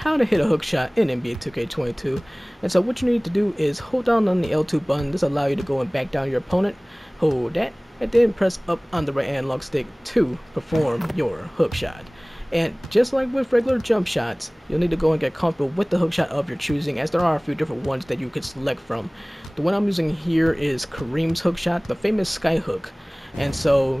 how to hit a hook shot in NBA 2K22. And so what you need to do is hold down on the L2 button. This allow you to go and back down your opponent. Hold that, and then press up on the right analog stick to perform your hook shot. And just like with regular jump shots, you'll need to go and get comfortable with the hook shot of your choosing as there are a few different ones that you can select from. The one I'm using here is Kareem's hook shot, the famous sky hook. And so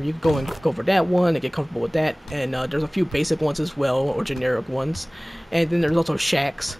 you go and go for that one and get comfortable with that. And uh, there's a few basic ones as well, or generic ones. And then there's also Shaq's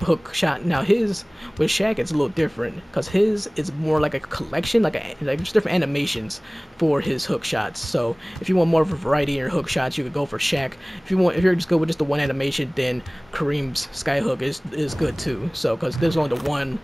hook shot. Now his with Shaq it's a little different because his is more like a collection, like a, like just different animations for his hook shots. So if you want more of a variety in your hook shots, you could go for Shaq. If you want, if you're just good with just the one animation, then Kareem's sky hook is is good too. So because there's only the one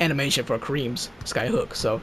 animation for Kareem's sky hook. So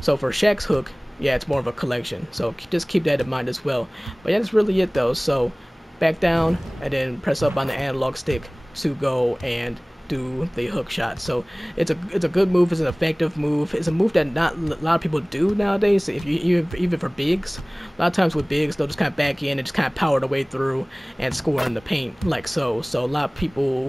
so for Shaq's hook, yeah, it's more of a collection. So just keep that in mind as well. But yeah, that's really it though. So back down and then press up on the analog stick to go and do the hook shot. So it's a it's a good move. It's an effective move. It's a move that not a lot of people do nowadays. If you even even for bigs, a lot of times with bigs they'll just kind of back in and just kind of power their way through and score in the paint like so. So a lot of people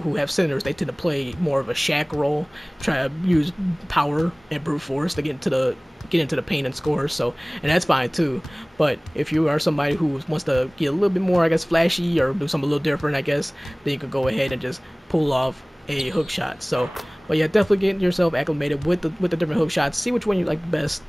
who have centers they tend to play more of a Shaq role, try to use power and brute force to get into the get into the paint and score. So, and that's fine too. But if you are somebody who wants to get a little bit more, I guess, flashy or do something a little different, I guess, then you could go ahead and just pull off a hook shot. So, but yeah, definitely getting yourself acclimated with the with the different hook shots. See which one you like best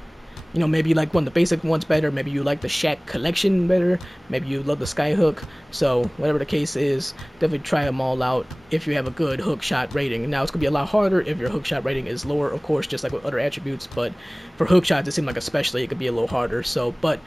you know, maybe you like one of the basic ones better, maybe you like the Shaq collection better, maybe you love the Skyhook. So whatever the case is, definitely try them all out if you have a good hook shot rating. Now it's gonna be a lot harder if your hook shot rating is lower, of course, just like with other attributes. But for hook shots, it seems like especially it could be a little harder. So, but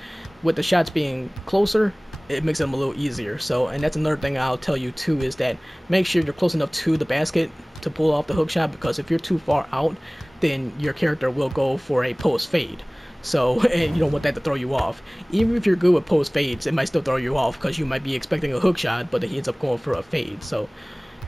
with the shots being closer, it makes them a little easier. So, and that's another thing I'll tell you too is that make sure you're close enough to the basket to pull off the hook shot because if you're too far out, then your character will go for a post fade. So, and you don't want that to throw you off. Even if you're good with post fades, it might still throw you off because you might be expecting a hook shot, but he ends up going for a fade. So,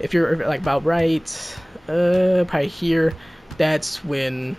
if you're like about right, uh, probably here, that's when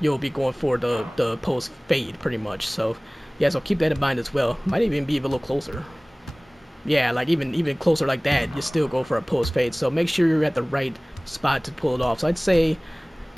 you'll be going for the, the post fade pretty much. So, yeah, so keep that in mind as well. Might even be a little closer. Yeah, like even even closer like that, you still go for a post fade. So make sure you're at the right spot to pull it off. So I'd say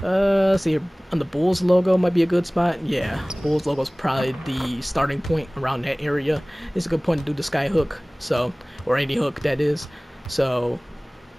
uh, let's see, on the Bulls logo might be a good spot. Yeah, Bulls logo is probably the starting point around that area. It's a good point to do the sky hook, so, or any hook that is. So,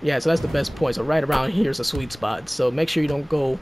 yeah, so that's the best point. So right around here is a sweet spot. So make sure you don't go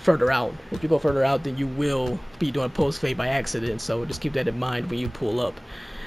further out. If you go further out, then you will be doing post fade by accident. So just keep that in mind when you pull up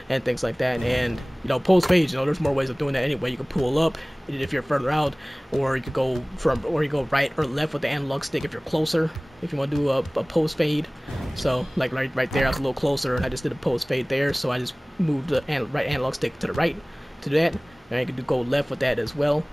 and things like that. And you know, post fade, you know, there's more ways of doing that anyway. You can pull up if you're further out, or you could go from, or you go right or left with the analog stick if you're closer. If you want to do a, a post fade, so like right right there, I was a little closer, and I just did a post fade there. So I just moved the an right analog stick to the right to do that, and I could go left with that as well.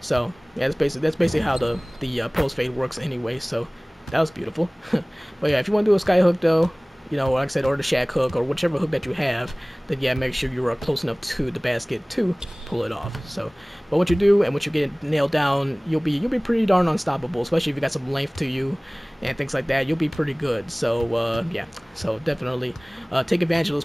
So yeah, that's basically that's basically how the the uh, post fade works anyway. So that was beautiful. but yeah, if you want to do a sky hook though, you know, like I said, or the Shaq hook, or whichever hook that you have, then yeah, make sure you are close enough to the basket to pull it off. So, but what you do and what you get nailed down, you'll be you'll be pretty darn unstoppable, especially if you got some length to you and things like that. You'll be pretty good. So uh, yeah, so definitely uh, take advantage of those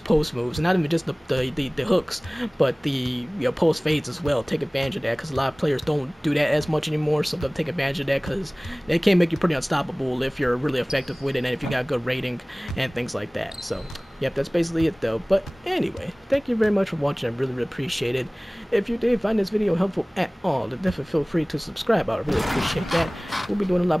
post moves, not even just the the, the, the hooks, but the you know, post fades as well. Take advantage of that because a lot of players don't do that as much anymore. So they'll take advantage of that because they can make you pretty unstoppable if you're really effective with it and if you got good rating and things like that. So, yep, that's basically it though. But anyway, thank you very much for watching. I really, really appreciate it. If you did find this video helpful at all, then definitely feel free to subscribe. I really appreciate that. We'll be doing a lot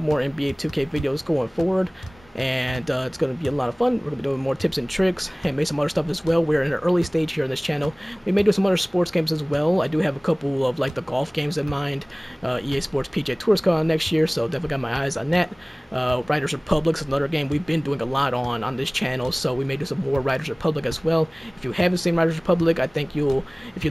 more NBA 2K videos going forward and uh, it's going to be a lot of fun. We're going to be doing more tips and tricks and maybe some other stuff as well. We're in an early stage here on this channel. We may do some other sports games as well. I do have a couple of like the golf games in mind. Uh, EA Sports PGA Tour's coming on next year, so definitely got my eyes on that. Uh, Riders Republic is another game we've been doing a lot on on this channel, so we may do some more Riders Republic as well. If you haven't seen Riders Republic, I think you'll, if you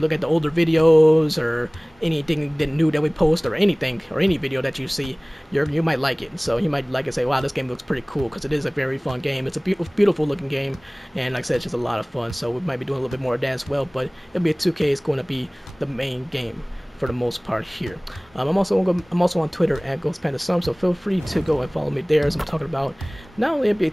look at the older videos or anything that new that we post or anything or any video that you see, you you might like it. So you might like it, say, wow, this game looks pretty cool because it is a very fun game. It's a be beautiful looking game, and like I said, it's just a lot of fun. So we might be doing a little bit more of that as well, but it'll be a 2K is going to be the main game for the most part here. Um, I'm also I'm also on Twitter at GhostPandaStorm, so feel free to go and follow me there as I'm talking about not only NBA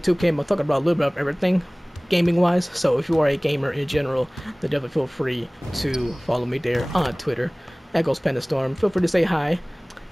2K, I'm talking about a little bit of everything gaming wise. So if you are a gamer in general, then definitely feel free to follow me there on Twitter. Panda Storm. Feel free to say hi,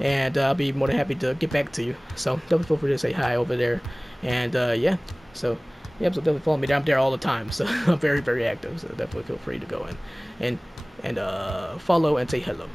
and uh, I'll be more than happy to get back to you. So definitely feel free to say hi over there, and uh, yeah. So yeah, so definitely follow me. I'm there all the time, so I'm very very active. So definitely feel free to go in and and uh, follow and say hello.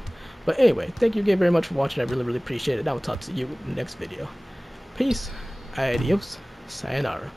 But anyway, thank you again very much for watching. I really really appreciate it. I will talk to you next video. Peace. Adios. Sayonara.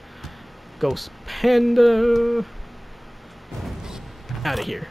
Ghost Panda. Out of here.